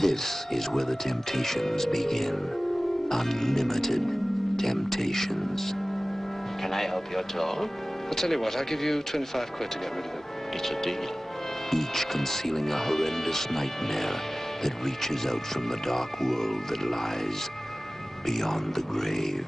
This is where the temptations begin. Unlimited temptations. Can I help you at all? I'll tell you what, I'll give you 25 quid to get rid of it. It's a deal. Each concealing a horrendous nightmare that reaches out from the dark world that lies beyond the grave.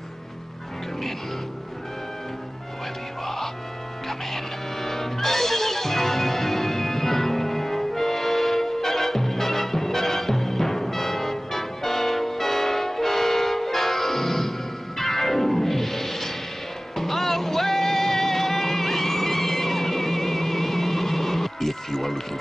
Come in.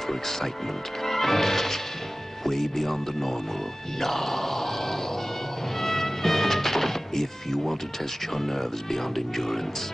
For excitement, way beyond the normal. No. If you want to test your nerves beyond endurance,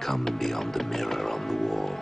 come beyond the mirror on the wall.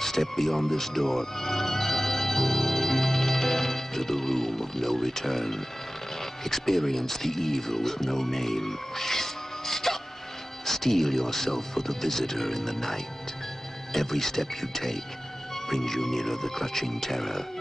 Step beyond this door return. Experience the evil with no name. Stop! Steel yourself for the visitor in the night. Every step you take brings you nearer the clutching terror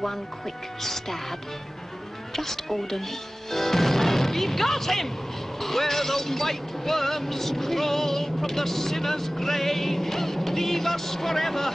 One quick stab. Just orderly. We've got him! Where the white worms crawl from the sinner's grave, leave us forever.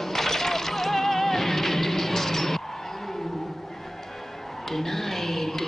denied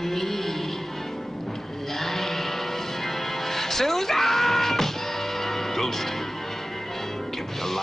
me life. Susan! Ghostly, kept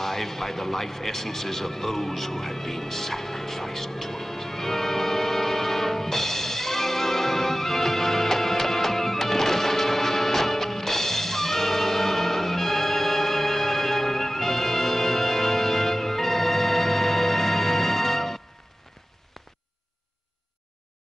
alive by the life essences of those who had been sacrificed to it.